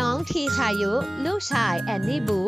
น้องทีคายุ ลูกชายแอนนี่บู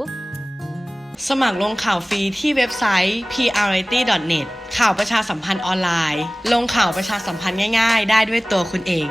สมัครลงข่าวฟรีที่เว็บไซต์ prrity.net ข่าวประชาสัมพันธ์ออนไลน์ ลงข่าวประชาสัมพันธ์ง่ายๆ ได้ด้วยตัวคุณเอง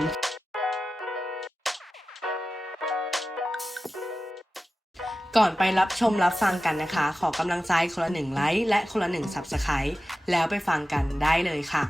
ก่อนไปรับชมรับฟังกันนะคะ ขอกำลังใจคนละหนึ่งไลค์และคนละหนึ่ง Subscribe แล้วไปฟังกันได้เลยค่ะ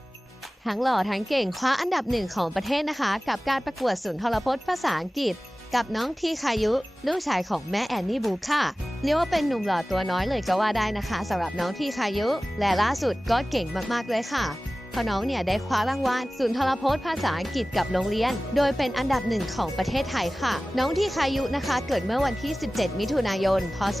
ทั้งหล่อทั้งเก่งคว้าอันดับหนึ่งของประเทศนะคะ กับการประกวดสุนทรพจน์ภาษาอังกฤษ กับน้องทีคายุ ลูกชายของแม่แอนนี่บูค่ะเรียกว่าเป็นหนุ่มหล่อตัวน้อยเลยก็ว่าได้นะคะสำหรับน้องทีคายุ และล่าสุดก็เก่งมากๆเลยค่ะเพราะน้องเนี่ยได้คว้ารางวัลสุนทรพจน์ภาษาอังกฤษกับโรงเรียน โดยเป็นอันดับหนึ่งของประเทศไทยค่ะ น้องทีคายุนะคะ เกิดเมื่อวันที่ 17 มิถุนายน พศ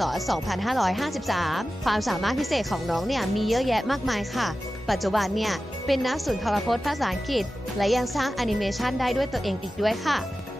2553 ความสามารถพิเศษของน้องเนี่ยมีเยอะแยะมากมายค่ะ ปัจจุบันเนี่ย เป็นนักสุนทรพจน์ภาษาอังกฤษ และยังสร้างแอนิเมชันได้ด้วยตัวเองอีกด้วยค่ะ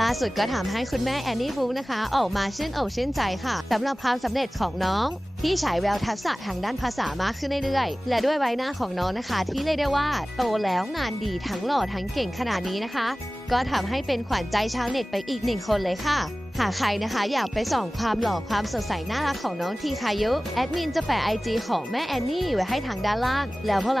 ล่าสุดก็ทำให้คุณแม่แอนนี่บูนะคะ ออกมาชื่นอกชื่นใจค่ะสำหรับความสำเร็จของน้องที่ฉายแววทักษะทางด้านภาษามากขึ้นเรื่อยๆ และด้วยใบหน้าของน้องนะคะ ที่เรียกได้ว่าโตแล้วงานดีทั้งหล่อทั้งเก่งขนาดนี้นะคะ ก็ทำให้เป็นขวัญใจชาวเน็ตไปอีกหนึ่งคนเลยค่ะ หากใครนะคะอยากไปส่องความหล่อความสดใสน่ารักของน้องทีคายุแอดมินจะแปะไอจีของแม่แอนนี่ไว้ให้ทางด้านล่าง แล้วพวกเ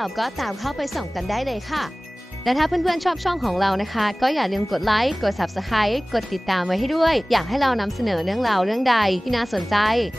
ราก็ตามเข้าไปส่องกันได้เลยค่ะและถ้าเพื่อนๆชอบช่องของเรานะคะ ก็อย่าลืมกดไลค์ กด Subscribe กดติดตามไว้ให้ด้วย อยากให้เรานำเสนอเรื่องราวเรื่องใดที่น่าสนใจ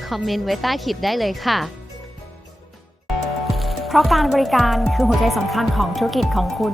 คอมเมนต์ไว้ใต้คลิปได้เลยค่ะ เพราะการบริการคือหัวใจสำคัญของธุรกิจของคุณ